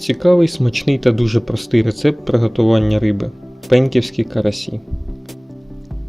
Цікавий, смачний та дуже простий рецепт приготування риби. Пеньківські карасі.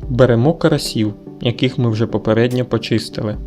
Беремо карасів, яких ми вже попередньо почистили.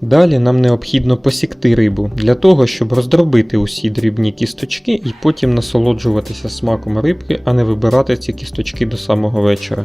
Далі нам необхідно посікти рибу для того, щоб роздробити усі дрібні кісточки і потім насолоджуватися смаком рибки, а не вибирати ці кісточки до самого вечора.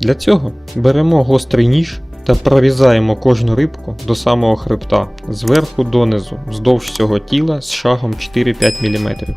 Для цього беремо гострий ніж та прорізаємо кожну рибку до самого хребта, зверху донизу, вздовж всього тіла з шагом 4-5 мм.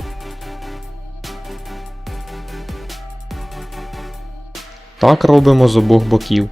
Так робимо з обох боків.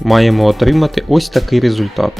Маємо отримати ось такий результат.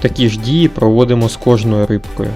Такі ж дії проводимо з кожною рибкою.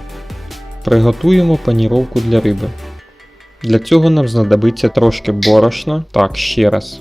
Приготуємо паніровку для риби. Для цього нам знадобиться трошки борошна. Так, ще раз.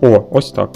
О, ось так.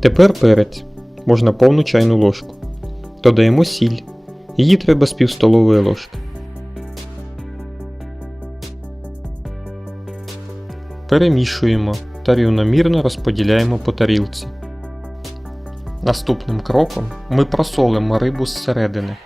Тепер перець. Можна повну чайну ложку. Додаємо сіль. Її треба з пів столової ложки. Перемішуємо та рівномірно розподіляємо по тарілці. Наступним кроком ми просолимо рибу зсередини.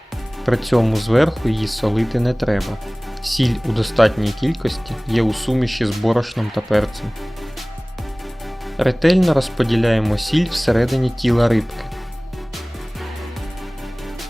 При цьому зверху її солити не треба. Сіль у достатній кількості є у суміші з борошном та перцем. Ретельно розподіляємо сіль всередині тіла рибки.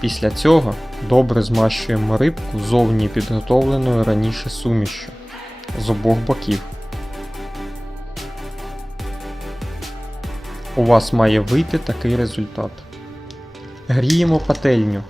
Після цього добре змащуємо рибку зовні підготовленою раніше сумішю з обох боків. У вас має вийти такий результат. Гріємо пательню.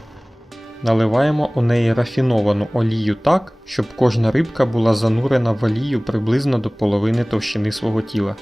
Наливаємо у неї рафіновану олію так, щоб кожна рибка була занурена в олію приблизно до половини товщини свого тіла.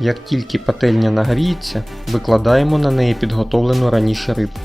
Як тільки пательня нагріється, викладаємо на неї підготовлену раніше рибку.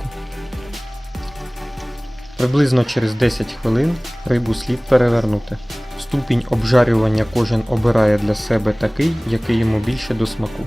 Приблизно через 10 хвилин рибу слід перевернути. Ступінь обжарювання кожен обирає для себе такий, який йому більше до смаку.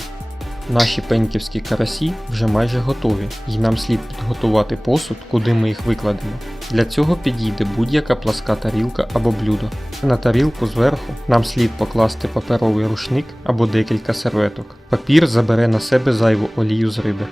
Наші пеньківські карасі вже майже готові, і нам слід підготувати посуд, куди ми їх викладемо. Для цього підійде будь-яка пласка тарілка або блюдо. На тарілку зверху нам слід покласти паперовий рушник або декілька серветок. Папір забере на себе зайву олію з риби.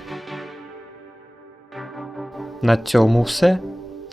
На цьому все.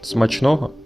Смачного!